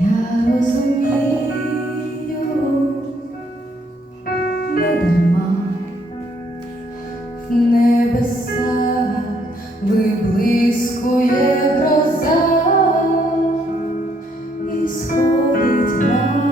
Я розумію, не дарма небеса виблискує гроза і сходить на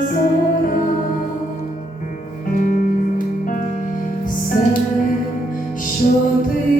зоря. Все, що ти.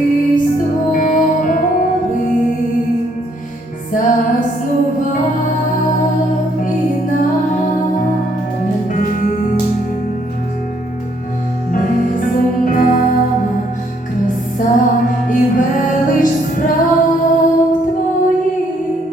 і велич справ твоїх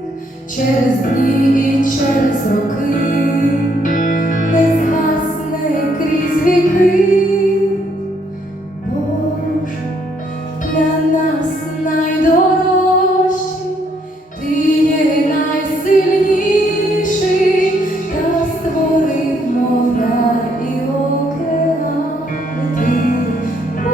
через дні.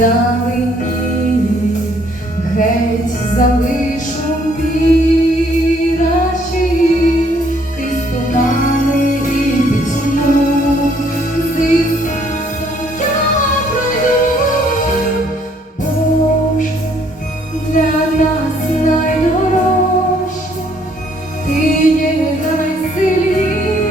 Залині геть залишу піраші, ти тумани і пісню, з Ісусом я пройду, Боже, для нас.